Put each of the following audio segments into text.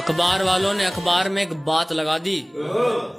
अखबार वालों ने अखबार में एक बात लगा दी।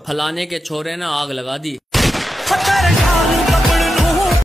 फलाने के छोरे ने आग लगा दी।